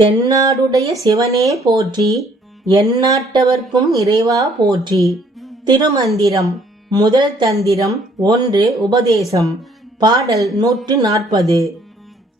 தென்னாடுடைய சிவனே போற்றி எந்நாட்டவர்க்கும் இறைவா போற்றி. திருமந்திரம் முதல் தந்திரம் ஒன்று உபதேசம் பாடல் நூற்று நாற்பது.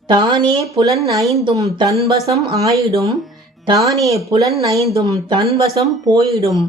தானே புலன் ஐந்தும் தன்வசம் ஆயிடும் தானே புலன் ஐந்தும் தன்வசம் போயிடும்.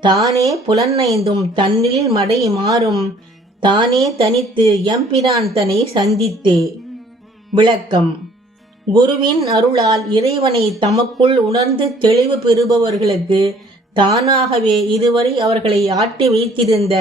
தானே புலன் ஐந்தும் தன்னில் மடை மாறும் தானே தனித்து எம்பிரான் தனை சந்தித்தே. விளக்கம் குருவின் அருளால் இறைவனை தமக்குள் உணர்ந்து தெளிவு பெறுபவர்களுக்கு தானாகவே இதுவரை அவர்களை ஆட்டி வைத்திருந்த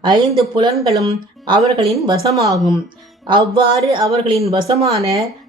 ஐந்து புலன்களும் அவர்களின் வசமாகும். அவ்வாறு அவர்களின் வசமான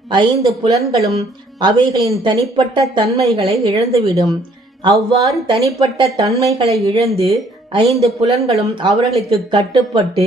ஐந்து புலன்களும் அவைகளின் தனிப்பட்ட தன்மைகளை இழந்துவிடும். அவ்வாறு தனிப்பட்ட தன்மைகளை இழந்து ஐந்து புலன்களும் அவர்களுக்கு கட்டுப்பட்டு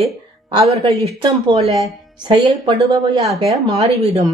அவர்கள் இஷ்டம் போல செயல்படுபவையாக மாறிவிடும்.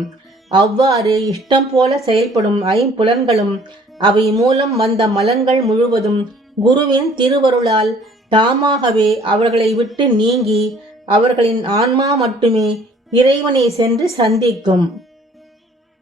அவ்வாறு இஷ்டம் போல செயல்படும் ஐம்புலன்களும் அவை மூலம் வந்த மலங்கள் முழுவதும் குருவின் திருவருளால் தாமாகவே அவர்களை விட்டு நீங்கி அவர்களின் ஆன்மா மட்டுமே இறைவனை சென்று சந்திக்கும்.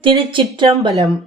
திருச்சிற்றம்பலம்